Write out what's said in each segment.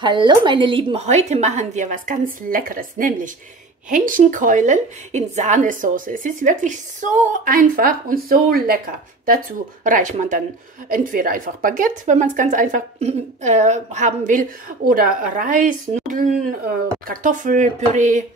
Hallo meine Lieben, heute machen wir was ganz Leckeres, nämlich Hähnchenkeulen in Sahnesoße. Es ist wirklich so einfach und so lecker. Dazu reicht man dann entweder einfach Baguette, wenn man es ganz einfach äh, haben will, oder Reis, Nudeln, äh, Kartoffelpüree.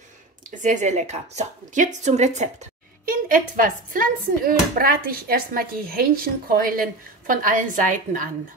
Sehr, sehr lecker. So, und jetzt zum Rezept. In etwas Pflanzenöl brate ich erstmal die Hähnchenkeulen von allen Seiten an.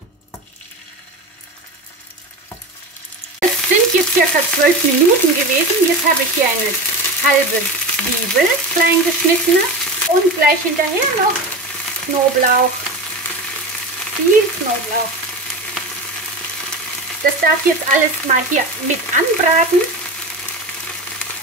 sind jetzt circa zwölf Minuten gewesen. Jetzt habe ich hier eine halbe Zwiebel, klein geschnittene. Und gleich hinterher noch Knoblauch. Viel Knoblauch. Das darf jetzt alles mal hier mit anbraten.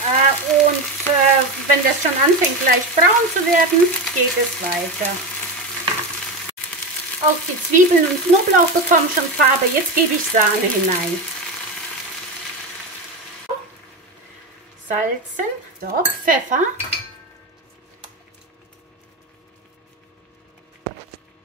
Äh, und äh, wenn das schon anfängt gleich braun zu werden, geht es weiter. Auch die Zwiebeln und Knoblauch bekommen schon Farbe. Jetzt gebe ich Sahne hinein. Salzen. So, Pfeffer.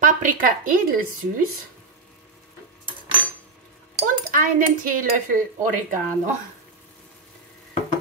Paprika edelsüß. Und einen Teelöffel Oregano.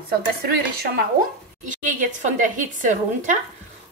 So, das rühre ich schon mal um. Ich gehe jetzt von der Hitze runter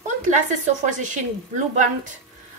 und lasse es so vor sich hin blubbernd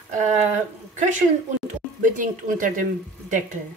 äh, köcheln und unbedingt unter dem Deckel.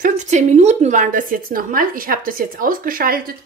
15 Minuten waren das jetzt nochmal. Ich habe das jetzt ausgeschaltet.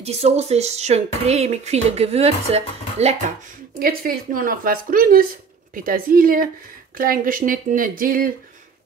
Die Soße ist schön cremig, viele Gewürze, lecker. Jetzt fehlt nur noch was Grünes, Petersilie, klein geschnittene Dill,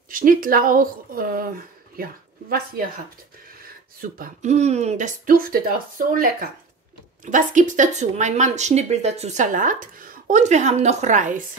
Schnittlauch, äh, ja, was ihr habt. Super. Mm, das duftet auch so lecker. Was gibt's dazu? Mein Mann schnippelt dazu Salat und wir haben noch Reis.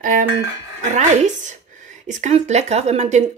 Ähm, Reis ist ganz lecker, wenn man den,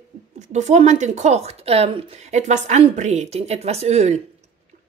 bevor man den kocht, ähm, etwas anbrät in etwas Öl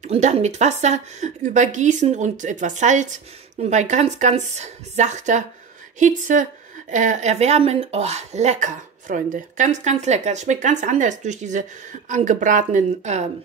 und dann mit Wasser übergießen und etwas Salz und bei ganz, ganz sachter Hitze äh, erwärmen. Oh, lecker, Freunde. Ganz, ganz lecker. Es schmeckt ganz anders durch diese angebratenen ähm,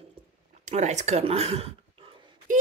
Reiskörner.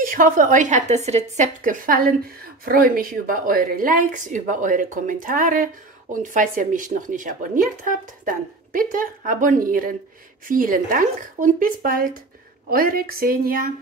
Ich hoffe, euch hat das Rezept gefallen. Freue mich über eure Likes, über eure Kommentare und falls ihr mich noch nicht abonniert habt, dann bitte abonnieren. Vielen Dank und bis bald. Eure Xenia.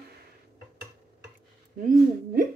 Mhm.